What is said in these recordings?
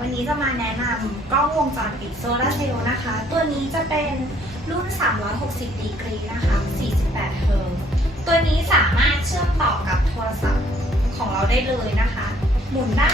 วันนี้จะมาแนะนำกล้องวงจรปิดโซลาเซลล์นะคะ ตัวนี้จะเป็นรุ่น 360 ดีกรีนะคะ 48 เฮิร์ตตัวนี้สามารถเชื่อมต่อกับโทรศัพท์ของเราได้เลยนะคะ หมุนได้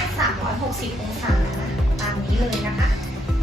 360 องศาตามนี้เลยนะคะ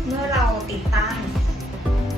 เมื่อเราติดตั้ง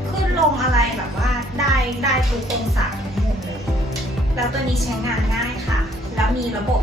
ขึ้นลงอะไรแบบว่าได้ได้ทุกองศาทั้งหมดเลย แล้วตัวนี้ใช้งานง่ายค่ะ แล้วมีระบบ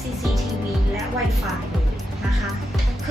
CCTV และ Wi-Fi นะคะ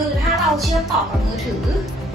คือถ้าเราเชื่อมต่อกับมือถือ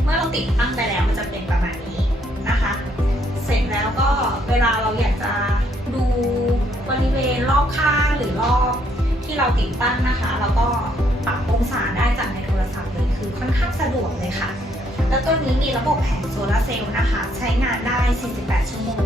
เมื่อเราติดตั้งไปแล้วมันจะเป็นประมาณนี้นะคะ เสร็จแล้วก็เวลาเราอยากจะดูบริเวณรอบข้างหรือรอบที่เราติดตั้งนะคะ แล้วก็ปรับองศาได้จากในโทรศัพท์เลยคือค่อนข้างสะดวกเลยค่ะ แล้วตัวนี้มีระบบแผงโซลาร์เซลล์นะคะ ใช้งานได้ 48 ชั่วโมง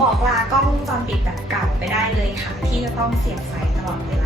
บอกลากล้องวงจรปิดแบบเก่าไปได้เลยค่ะ ที่จะต้องเสียบไฟตลอดเวลา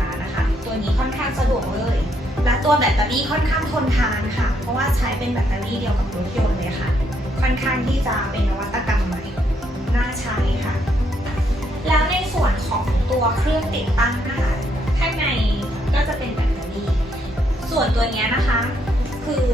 ตัวนี้ค่อนข้างสะดวกเลย และตัวแบตเตอรี่ค่อนข้างทนทานค่ะ เพราะว่าใช้เป็นแบตเตอรี่เดียวกับรถยนต์เลยค่ะ ค่อนข้างที่จะเป็นนวัตกรรมใหม่ น่าใช้ค่ะ แล้วในส่วนของตัวเครื่องติดตั้งนะคะข้างในก็จะเป็นแบตเตอรี่ ส่วนตัวนี้นะคะ คือ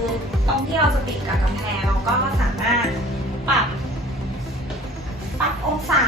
ตรงที่เราจะติดกับกำแพงเราก็สามารถปรับ ปรับองศา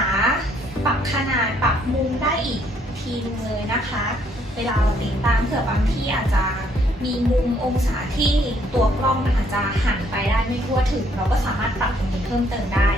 ปรับขนาด ปรับมุมได้อีก ทีนึงเลยนะคะ เวลาเราติดตั้งเผื่อบางที่อาจจะมีมุมองศาที่ตัวกล้องมันอาจจะหันไปได้ไม่ทั่วถึง เราก็สามารถปรับตรงนี้เพิ่มเติมได้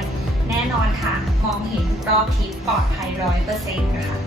แน่นอนค่ะ มองเห็นรอบทิศปลอดภัยร้อยเปอร์เซ็นต์นะคะ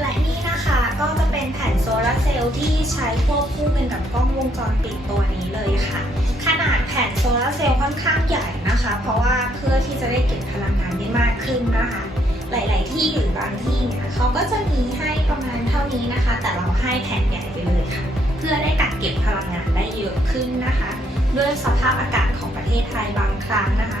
และนี่นะคะก็จะเป็นแผ่นโซลาร์เซลล์ที่ใช้ควบคู่กันกับกล้องวงจรปิดตัวนี้เลยค่ะ ขนาดแผ่นโซลาร์เซลล์ค่อนข้างใหญ่นะคะ เพราะว่าเพื่อที่จะได้เก็บพลังงานได้มากขึ้นนะคะ หลาย ๆ ที่หรือบางที่ เขาก็จะมีให้ประมาณเท่านี้นะคะ แต่เราให้แผ่นใหญ่ไปเลยค่ะ เพื่อได้กักเก็บพลังงานได้เยอะขึ้นนะคะ ด้วยสภาพอากาศของประเทศไทยบางครั้งนะคะ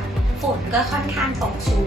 ฝนก็ค่อนข้างตกชุก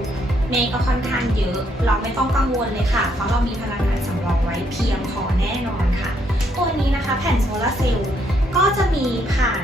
เมฆก็ค่อนข้างเยอะ เราไม่ต้องกังวลเลยค่ะ เพราะเรามีพลังงานสำรองไว้เพียงพอแน่นอนค่ะ ตัวนี้นะคะแผ่นโซลาร์เซลล์ก็จะมีผ่าน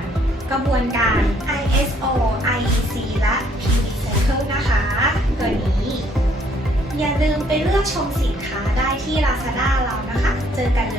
กระบวนการ ISO IEC และ PV Cycle นะคะตัวนี้ อย่าลืมไปเลือกชมสินค้าได้ที่ Lazada เรานะคะ เจอกันเลย